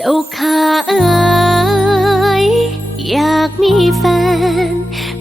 เจ้าข้าเอ๋ยอยากมีแฟน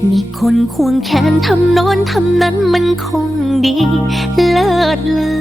มีคนควงแขนทำโน้นทำนั้นมันคงดี เลิศเลอ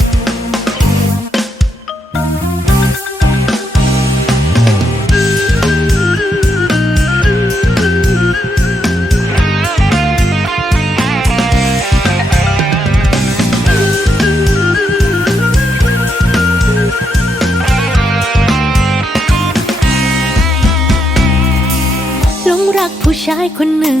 ชายคนหนึ่ง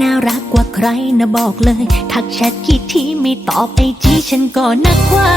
น่ารักกว่าใครนะบอกเลย ทักแชทกี่ทีไม่ตอบไอจีฉันก็นักกว่า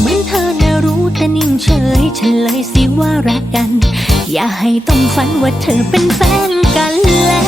เหมือนเธอน่ะรู้แต่นิ่งเฉยฉันเลยสิว่ารักกัน อย่าให้ต้องฝันว่าเธอเป็นแฟนกันแล้ว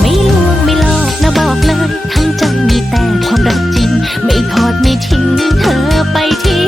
ไม่ลวงไม่หลอกนะบอกเลยทั้งใจมีแต่ความรักจริง ไม่ทอดไม่ทิ้งเธอไปที่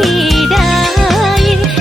ใด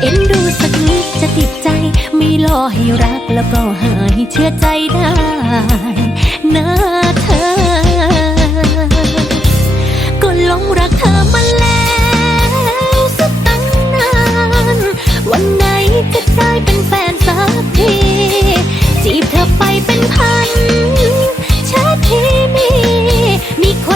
เอ็นดูสักนิดจะติดใจไม่รอให้รัก แล้วก็หายเชื่อใจได้นะ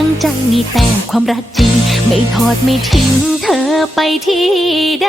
ทั้งใจมีแต่ความรักจริง ไม่ทอดไม่ทิ้งเธอไปที่ใด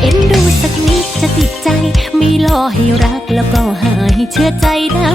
เอ็นดูสักนิดจะติดใจ ไม่รอให้รักแล้วก็หายเชื่อใจได้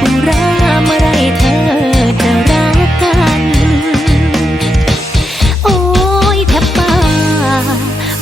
ปวดร้าวเมื่อไรเธอจะรักกัน โอ้ยแทบบ้า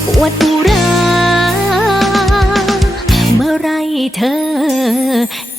ปวดร้าวเมื่อไรเธอ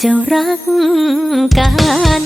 จะรักกัน